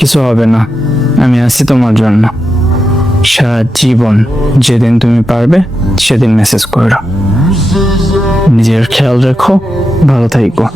কিছু হবে না। আমি আছি তোমার জন্য। সারা জীবন যেদিন তুমি পারবে, সেদিন মেসেজ করো। নিজের খেয়াল রেখো, ভালো থাকো।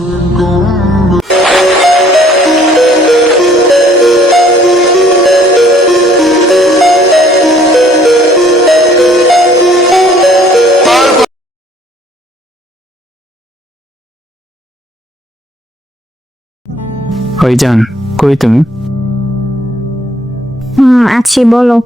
হয়ে যান কই তুমি? হুম আছি বলো।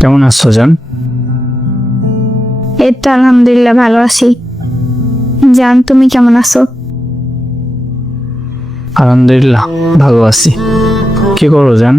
কেমন আছো জান? এই তো আলহামদুলিল্লাহ ভালো আছি। জান তুমি কেমন আছো? আলহামদুলিল্লাহ ভালো আছি। কি করো জান?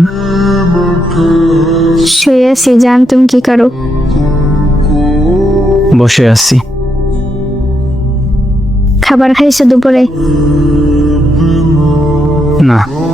শুয়ে আছি জান তুমি কি করো? বসে আছি। খাবার খাইছো দুপুরে?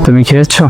তুমি খেয়েছো?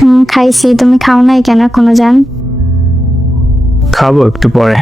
হুম খাইছি। তুমি খাও নাই কেন কোনো জান? খাব একটু পরে।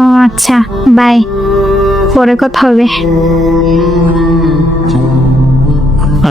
ও আচ্ছা বাই। পরে কথা হবে।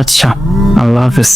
আচ্ছা আল্লাহ হাফিজ।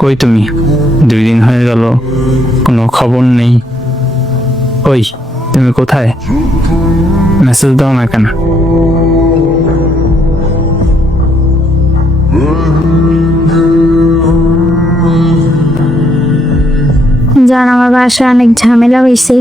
কই তুমি? দুই দিন হয়ে গেল কোনো খবর নেই। ওই তুমি কোথায়? মেসেজ দাও না কেন? জান আমার বাসায় অনেক ঝামেলা হয়েছে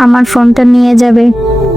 আমার ফোনটা নিয়ে যাবে।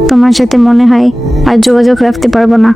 তোমার সাথে মনে হয় আর যোগাযোগ রাখতে পারব না।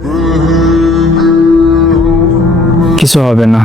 কিছু হবে না।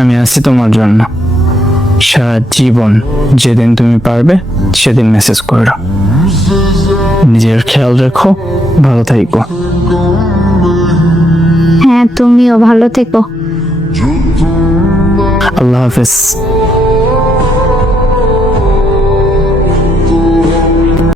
আমি আছি তোমার জন্য। সারা জীবন যেদিন তুমি পারবে সেদিন মেসেজ করো নিজের খেয়াল রাখো ভালো থাকো। হ্যাঁ তুমিও ভালো থেকো। আল্লাহ হাফেজ।